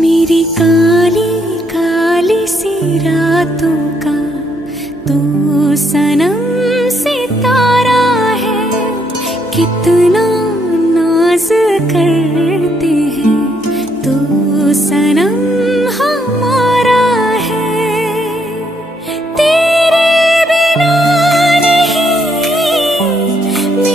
मेरी काली काली सी रातों का तू सनम सितारा है कितना नाज कर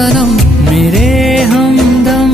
सनम मेरे हमदम,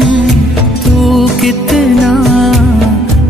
तू कितना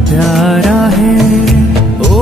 प्यारा है। ओ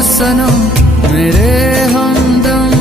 सनम, मेरे हमदम,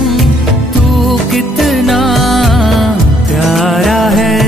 तू कितना प्यारा है।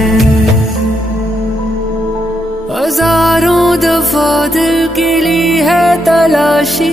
हज़ारों दफ़ा दिल के लिए है तलाशी,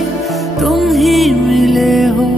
तुम ही मिले हो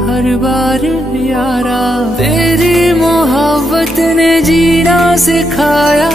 हर बार, यारा। तेरी मोहब्बत ने जीना सिखाया,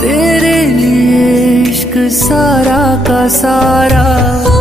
तेरे लिए इश्क सारा का सारा। ओ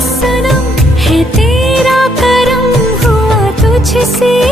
सनम है तेरा करम, हुआ तुझसे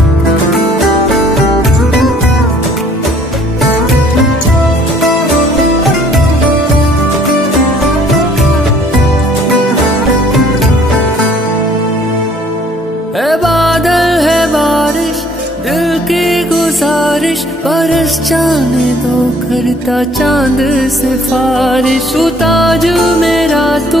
गुजारिश बरस जाने दो करता चाँद सिफारिश ताज मेरा तू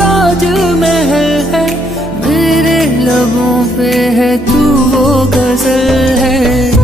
ताज महल है मेरे लबों पे है तू वो गज़ल है। ओ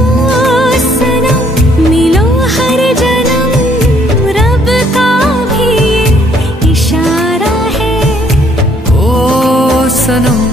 सनम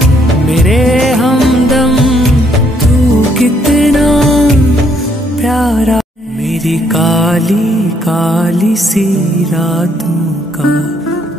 प्यारा मेरी काली काली सी रातों का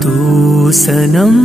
तू सनम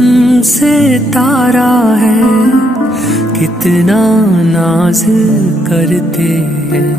से तारा है। कितना नाज करते हैं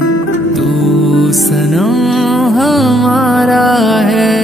तू सनम हमारा है।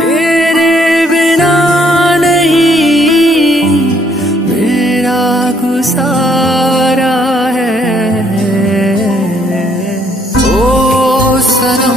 तेरे बिना नहीं, मेरा गुजारा സംസാരം